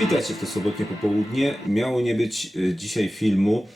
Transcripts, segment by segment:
Witajcie w to sobotnie popołudnie. Miało nie być y, dzisiaj filmu,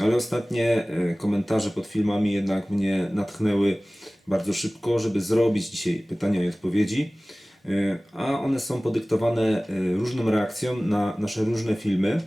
ale ostatnie y, komentarze pod filmami jednak mnie natchnęły bardzo szybko, żeby zrobić dzisiaj pytania i odpowiedzi. Y, A one są podyktowane różną reakcją na nasze różne filmy.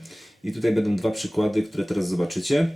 I tutaj będą dwa przykłady, które teraz zobaczycie.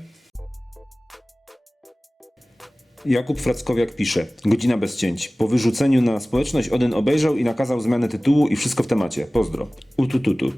Jakub Frackowiak pisze, godzina bez cięć. Po wyrzuceniu na społeczność Odyn obejrzał i nakazał zmianę tytułu i wszystko w temacie. Pozdro. Utututu.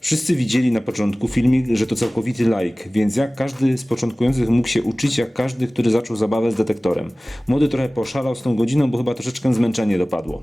Wszyscy widzieli na początku filmik, że to całkowity like, więc jak każdy z początkujących mógł się uczyć, jak każdy, który zaczął zabawę z detektorem. Młody trochę poszalał z tą godziną, bo chyba troszeczkę zmęczenie dopadło.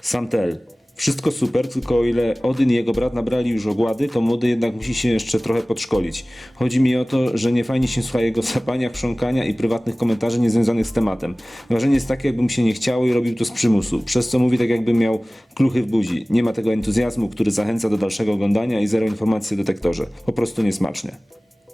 Santel. Wszystko super, tylko o ile Odyn i jego brat nabrali już ogłady, to młody jednak musi się jeszcze trochę podszkolić. Chodzi mi o to, że nie fajnie się słucha jego sapania, chrząkania i prywatnych komentarzy niezwiązanych z tematem. Wrażenie jest takie, jakby mu się nie chciało i robił to z przymusu, przez co mówi tak jakby miał kluchy w buzi. Nie ma tego entuzjazmu, który zachęca do dalszego oglądania i zero informacji o detektorze. Po prostu niesmacznie.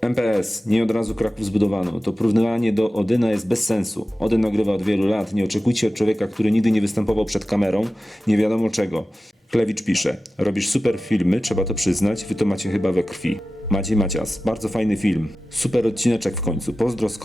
MPS, nie od razu Kraków zbudowano. To porównywanie do Odyna jest bez sensu. Odyn nagrywa od wielu lat. Nie oczekujcie od człowieka, który nigdy nie występował przed kamerą, nie wiadomo czego. Klewicz pisze: Robisz super filmy, trzeba to przyznać, wy to macie chyba we krwi. Maciej Macias, bardzo fajny film. Super odcineczek w końcu. Pozdro z.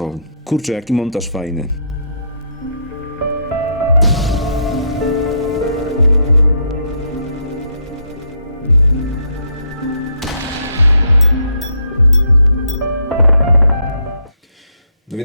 Kurczę, jaki montaż fajny.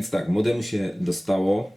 Więc tak, modemu się dostało.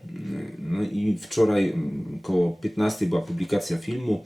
No i wczoraj mm, koło 15 była publikacja filmu.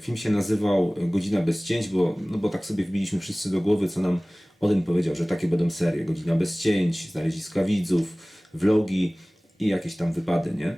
Film się nazywał Godzina bez cięć, bo, no bo tak sobie wbiliśmy wszyscy do głowy, co nam Odyn powiedział, że takie będą serie. Godzina bez cięć, znaleziska widzów, vlogi i jakieś tam wypady, nie?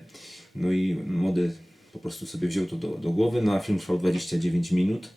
No i młody po prostu sobie wziął to do, do głowy, no a film trwał 29 minut.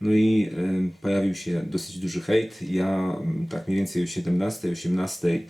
No i y, pojawił się dosyć duży hejt. Ja mm, tak mniej więcej o 17, 18 y,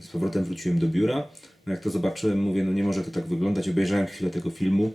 z powrotem wróciłem do biura. No jak to zobaczyłem, mówię, no nie może to tak wyglądać. Obejrzałem chwilę tego filmu.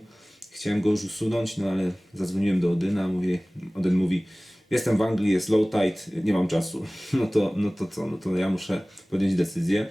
Chciałem go już usunąć, no ale zadzwoniłem do Odyna, mówię, Odyn mówi, jestem w Anglii, jest low tide, nie mam czasu. No to, no to co, no to ja muszę podjąć decyzję.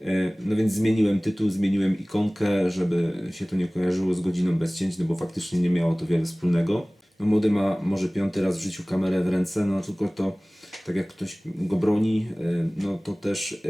E, No więc zmieniłem tytuł, zmieniłem ikonkę, żeby się to nie kojarzyło z godziną bez cięć, no bo faktycznie nie miało to wiele wspólnego. No młody ma może piąty raz w życiu kamerę w ręce, no tylko to tak jak ktoś go broni, e, no to też e,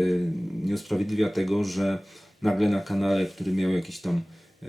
nie usprawiedliwia tego, że nagle na kanale, który miał jakiś tam e,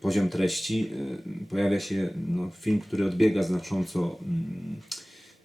poziom treści, pojawia się no, film, który odbiega znacząco mm,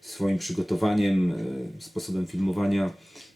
swoim przygotowaniem, sposobem filmowania,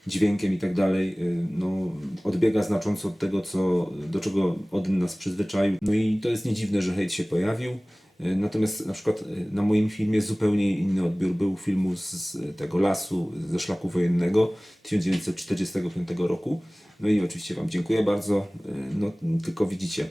dźwiękiem i tak dalej, no, odbiega znacząco od tego, co, do czego Odyn nas przyzwyczaił. No i to jest nie dziwne, że hejt się pojawił. E, Natomiast na przykład e, na moim filmie zupełnie inny odbiór był filmu z tego lasu, ze szlaku wojennego 1945 roku. No i oczywiście Wam dziękuję bardzo. E, No tylko widzicie,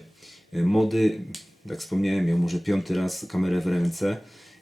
mody, jak wspomniałem, miał może piąty raz kamerę w ręce.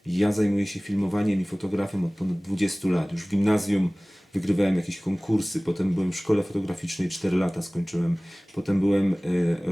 Ja zajmuję się filmowaniem i fotografią od ponad 20 lat. Już w gimnazjum wygrywałem jakieś konkursy, potem byłem w szkole fotograficznej 4 lata skończyłem, potem byłem e,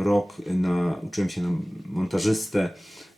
rok na, uczyłem się na montażystę,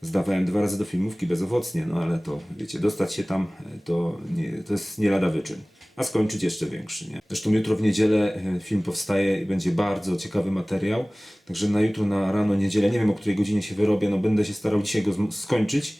zdawałem dwa razy do filmówki bezowocnie, no ale to wiecie, dostać się tam e, to, nie, to jest nie lada wyczyn. A skończyć jeszcze większy, nie? Zresztą jutro w niedzielę e, film powstaje i będzie bardzo ciekawy materiał. Także na jutro, na rano, niedzielę, nie wiem o której godzinie się wyrobię, no będę się starał dzisiaj go skończyć.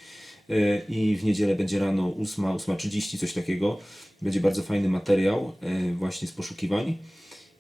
E, i w niedzielę będzie rano 8, 8.30, coś takiego. Będzie bardzo fajny materiał e, właśnie z poszukiwań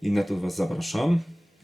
i na to Was zapraszam.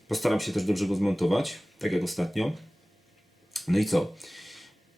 Postaram się też dobrze go zmontować, tak jak ostatnio. No i co?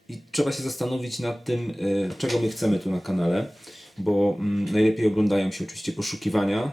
I trzeba się zastanowić nad tym, e, czego my chcemy tu na kanale, bo mm, najlepiej oglądają się oczywiście poszukiwania.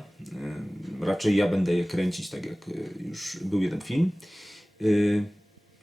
Raczej ja będę je kręcić, tak jak już był jeden film.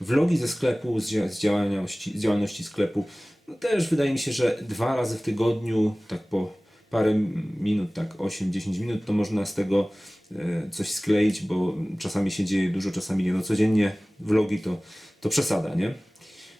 Vlogi ze sklepu, z, działalności, z działalności sklepu, no też wydaje mi się, że dwa razy w tygodniu, tak po parę minut, tak 8-10 minut, to można z tego e, coś skleić, bo czasami się dzieje dużo, czasami nie. No codziennie vlogi to, to przesada, nie?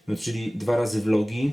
No, czyli dwa razy vlogi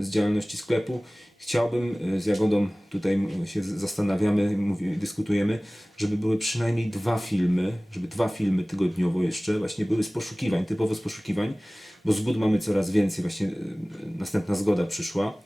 z działalności sklepu. Chciałbym y, z Jagodą, tutaj się zastanawiamy, dyskutujemy, żeby były przynajmniej dwa filmy, żeby dwa filmy tygodniowo jeszcze właśnie były z poszukiwań, typowo z poszukiwań, bo zgód mamy coraz więcej, właśnie y, następna zgoda przyszła.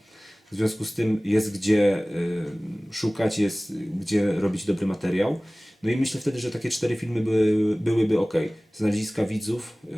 W związku z tym jest gdzie y, szukać, jest gdzie robić dobry materiał. No i myślę wtedy, że takie cztery filmy były, byłyby ok. Znaleziska widzów y,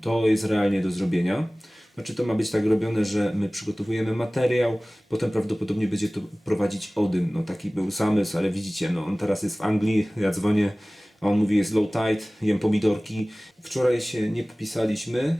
to jest realnie do zrobienia. Znaczy to ma być tak robione, że my przygotowujemy materiał, potem prawdopodobnie będzie to prowadzić Odyn. No taki był zamysł, ale widzicie, no on teraz jest w Anglii, ja dzwonię, a on mówi jest low tide, jem pomidorki. Wczoraj się nie popisaliśmy,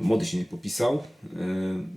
młody się nie popisał, y,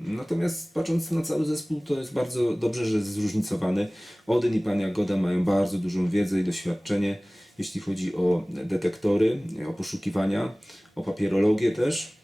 natomiast patrząc na cały zespół to jest bardzo dobrze, że jest zróżnicowany. Odyn i Pan Jagoda mają bardzo dużą wiedzę i doświadczenie, jeśli chodzi o detektory, o poszukiwania, o papierologię też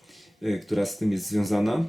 która z tym jest związana.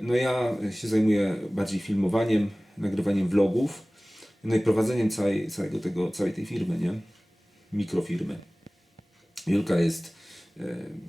No ja się zajmuję bardziej filmowaniem, nagrywaniem vlogów, no i prowadzeniem całej, całego tego, całej tej firmy, nie? Mikrofirmy. Julka jest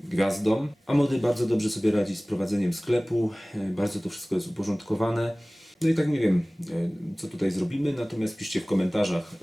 gwiazdą, a młody bardzo dobrze sobie radzi z prowadzeniem sklepu, y, bardzo to wszystko jest uporządkowane. No i tak nie wiem, y, co tutaj zrobimy, natomiast piszcie w komentarzach,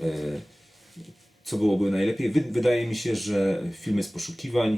co byłoby najlepiej. Wy, wydaje mi się, że filmy z poszukiwań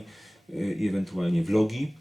i ewentualnie vlogi.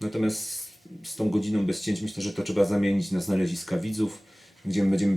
Natomiast z tą godziną bez cięć myślę, że to trzeba zamienić na znaleziska widzów, gdzie my będziemy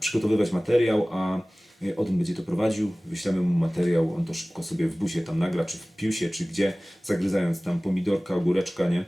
przygotowywać materiał, a y, Odyn będzie to prowadził. Wyślemy mu materiał, on to szybko sobie w busie tam nagra, czy w piusie, czy gdzie, zagryzając tam pomidorka, ogóreczka, nie?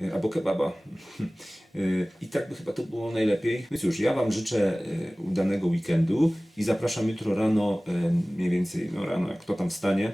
Y, Albo kebaba. Y, I tak by chyba to było najlepiej. Więc już, ja Wam życzę udanego weekendu i zapraszam jutro rano, mniej więcej no rano, jak kto tam wstanie,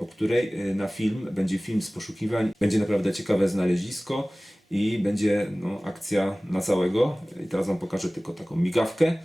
o której y, na film, będzie film z poszukiwań, będzie naprawdę ciekawe znalezisko i będzie no, akcja na całego. I teraz Wam pokażę tylko taką migawkę.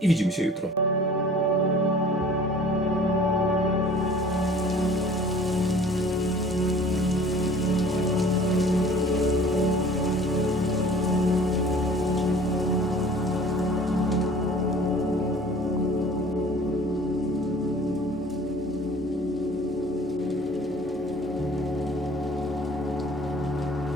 I widzimy się jutro.